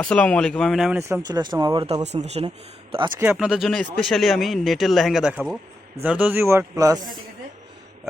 আসসালামু আলাইকুম, আমি নামিন ইসলাম, চলে আসলাম আবার তাবাসুম ফ্যাশনে। তো আজকে আপনাদের জন্য স্পেশালি আমি নেটের লেহেঙ্গা দেখাবো। জারদোজি ওয়ার্ক প্লাস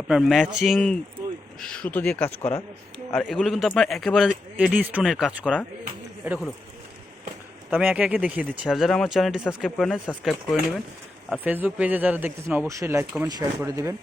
আপনার ম্যাচিং সুতো দিয়ে কাজ করা। আর এগুলো কিন্তু আপনার একেবারে এডি স্টোনের কাজ করা। এটা খুলো। তো আমি একে একে দেখিয়ে দিচ্ছি। আর যারা আমার চ্যানেলটি সাবস্ক্রাইব করে নেন সাবস্ক্রাইব করে নেবেন। আর ফেসবুক পেজে যারা দেখতেছেন, অবশ্যই লাইক কমেন্ট শেয়ার করে দেবেন।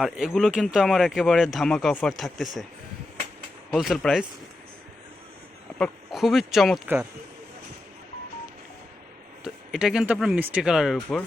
আর এগুলো কিন্তু আমার একেবারে ধামাকা অফার থাকতেছে। হোলসেল প্রাইস আপনার খুবই চমৎকার। তো এটা কিন্তু আপনার মিষ্টি কালারের উপর।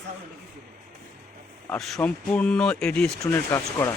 আর সম্পূর্ণ এডি স্টোনের কাজ করা।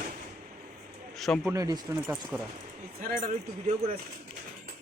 সম্পূর্ণ এডি স্টোনের কাজ করা।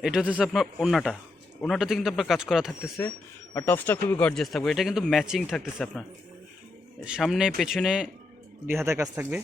এটা হচ্ছে আপনার ওনাটা ওনাটাতে কিন্তু আপনার কাজ করা থাকতেছে। আর টপসটা খুবই গর্জিয়াস থাকবে। এটা কিন্তু ম্যাচিং থাকতেছে আপনার। সামনে পেছনে দুই হাতের কাজ থাকবে।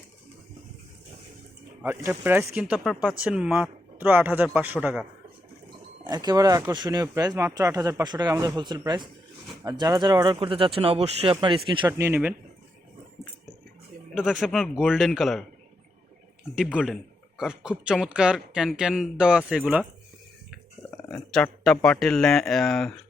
আর এটা প্রাইস কিন্তু আপনার পাচ্ছেন মাত্র আট হাজার পাঁচশো টাকা। একেবারে আকর্ষণীয় প্রাইস মাত্র আট হাজার পাঁচশো টাকা আমাদের হোলসেল প্রাইস আর যারা যারা অর্ডার করতে চাচ্ছেন অবশ্যই আপনার স্ক্রিনশট নিয়ে নেবেন। এটা থাকছে আপনার গোল্ডেন কালার ডিপ গোল্ডেন আর খুব চমৎকার ক্যান ক্যান দেওয়া আছে এগুলা। চারটা পার্টের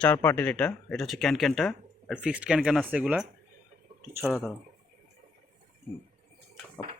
চার পার্টের এটা। এটা হচ্ছে ক্যান ক্যানটা আর ফিক্সড ক্যান ক্যান আছে এগুলা। ছড়া দাও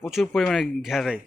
প্রচুর পরিমাণে ঘেরাই।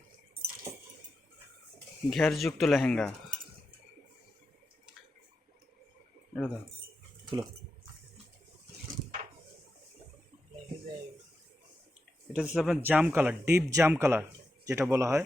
ঘেরযুক্ত লেহেঙ্গা। এটা দাও খুলো এটা হচ্ছে আপনার জাম কালার, ডিপ জাম কালার, যেটা বলা হয়।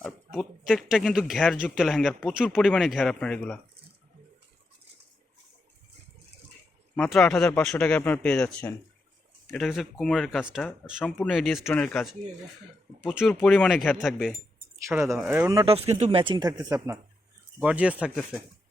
আর প্রত্যেকটা কিন্তু ঘেরযুক্ত লেহেঙ্গার, প্রচুর পরিমাণে ঘের আপনার এগুলা। মাত্র আট হাজার পাঁচশো টাকায় আপনার পেয়ে যাচ্ছেন। এটা হচ্ছে কোমরের কাজটা সম্পূর্ণ এডি স্টোনের কাজ। প্রচুর পরিমাণে ঘের থাকবে। সরা দাও। আর অন্য টপস কিন্তু ম্যাচিং থাকতেছে আপনার। গর্জিয়াস থাকতেছে।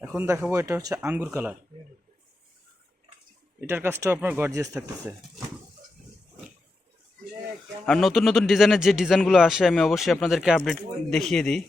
এখন দেখাবো এটা হচ্ছে আঙ্গুর কালার। এটার কাজটাও আপনার গর্জিয়াস থাকতেছে। আর নতুন নতুন ডিজাইনের যে ডিজাইনগুলো আসে, আমি অবশ্যই আপনাদেরকে আপডেট দেখিয়ে দিই।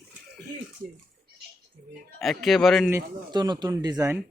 একেবারে নিত্য নতুন ডিজাইন।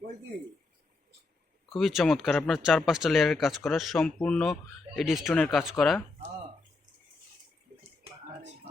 খুবই চমৎকার, আপনার চার পাঁচটা লেয়ারের কাজ করা, সম্পূর্ণ এডি স্টোনের কাজ করা।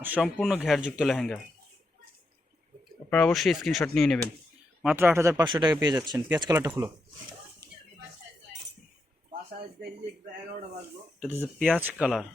সম্পূর্ণ ঘেরযুক্ত লেহেঙ্গা। আপনারা অবশ্যই স্ক্রিনশট নিয়ে নেবেন। মাত্র আট হাজার পাঁচশো টাকা পেয়ে যাচ্ছেন। পেঁয়াজ কালারটা খুলো। পেঁয়াজ কালার।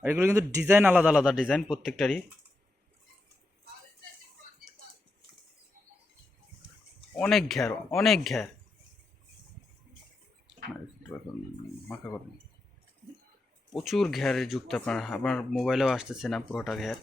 আর এগুলো কিন্তু ডিজাইন আলাদা আলাদা ডিজাইন প্রত্যেকটারই। অনেক ঘের অনেক ঘের। মাখা প্রচুর ঘেরে যুক্ত আপনার। আপনার মোবাইলেও আসতেছে না পুরোটা ঘের।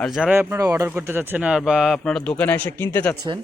আর যারা আপনারা অর্ডার করতে চাচ্ছেন আর বা আপনারা দোকানে এসে কিনতে চাচ্ছেন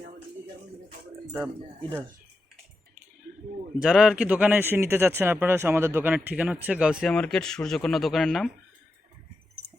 যারা আর কি দোকানে এসে নিতে চাচ্ছেন আপনারা আমাদের দোকানের ঠিকানা হচ্ছে গাউসিয়া মার্কেট, সূর্যকন্যা দোকানের নাম।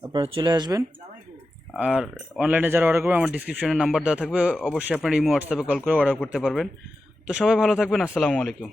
আপনারা চলে আসবেন। আর অনলাইনে যারা অর্ডার করবেন, আমার ডিসক্রিপশনে নাম্বার দেওয়া থাকবে। অবশ্যই আপনারা ইমো হোয়াটসঅ্যাপে কল করে অর্ডার করতে পারবেন। তো সবাই ভালো থাকবেন, আসসালামু আলাইকুম।